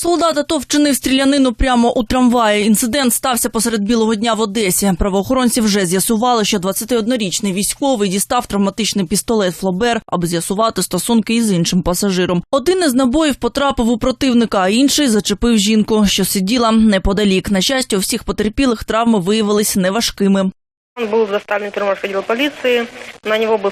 Солдат АТО вчинив стрілянину прямо у трамваї. Інцидент стався посеред білого дня в Одесі. Правоохоронці вже з'ясували, що 21-річний військовий дістав травматичний пістолет Флобер, аби з'ясувати стосунки із іншим пасажиром. Один із набоїв потрапив у противника, а інший зачепив жінку, що сиділа неподалік. На щастя, у всіх потерпілих травми виявились неважкими. Он был доставлен в Перморский отдел полиции. На него был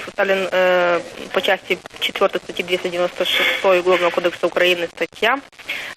составлен э, по части 4 статьи 296 Уголовного кодекса Украины статья.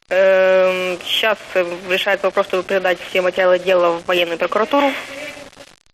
Э, сейчас э, решается вопрос, чтобы передать все материалы дела в военную прокуратуру.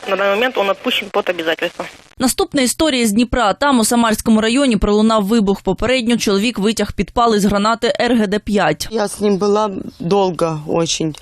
На данный момент он отпущен под обязательство. Наступна історія з Дніпра. Там у Самарському районі пролунав вибух. Попередньо чоловік витяг підпал із гранати РГД-5. Я с ним была долго очень.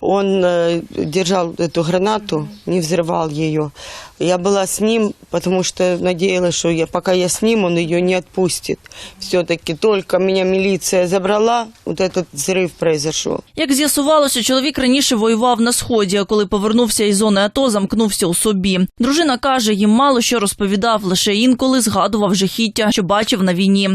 Он э, держал эту гранату, не взрывал ее. Я была с ним, потому что надеялась, что я, пока я с ним, он ее не отпустит. Все-таки только меня милиция забрала, вот этот взрыв произошел. Як з'ясувалося, чоловік раніше воював на сході, а коли повернувся із зони АТО, замкнувся у собі. Дружина каже, їм мало що розповідав, лише інколи згадував жахіття, що бачив на війні.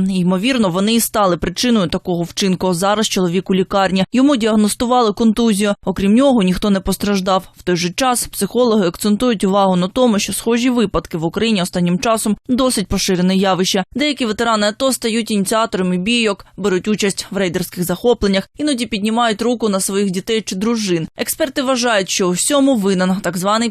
Ймовірно, вони і стали причиною такого вчинку. Зараз чоловік у лікарні. Йому діагностували контузію. Окрім нього, ніхто не постраждав. В той же час психологи акцентують увагу на тому, що схожі випадки в Україні останнім часом досить поширене явище. Деякі ветерани АТО стають ініціаторами бійок, беруть участь в рейдерських захопленнях, іноді піднімають руку на своїх дітей чи дружин. Експерти вважають, що у всьому винен так званий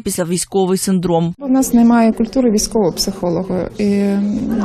післявійськовий синдром. У нас немає культури військового психолога. І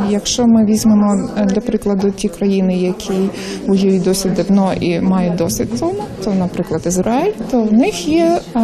якщо ми візьмемо е, для прикладу ті країни, які воюють досить давно і мають досвід в цьому, то, наприклад, Ізраїль, то в них є е,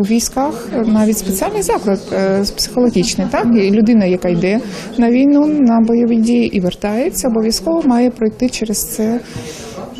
у військах навіть спеціальний заклад е, психологічний. Так і людина, яка йде на війну на бойові дії і вертається, обов'язково має пройти через це.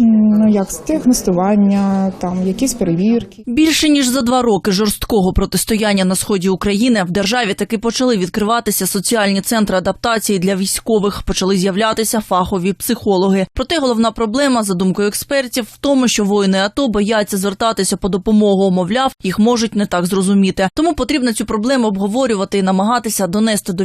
Ну як діагностування, там якісь перевірки. Більше ніж за два роки жорсткого протистояння на сході України в державі таки почали відкриватися соціальні центри адаптації для військових. Почали з'являтися фахові психологи. Проте головна проблема, за думкою експертів, в тому, що воїни АТО бояться звертатися по допомогу. Мовляв, їх можуть не так зрозуміти. Тому потрібно цю проблему обговорювати і намагатися донести до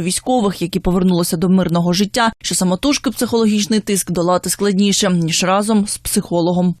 військових, які повернулися до мирного життя, що самотужки психологічний тиск долати складніше ніж разом з психологом.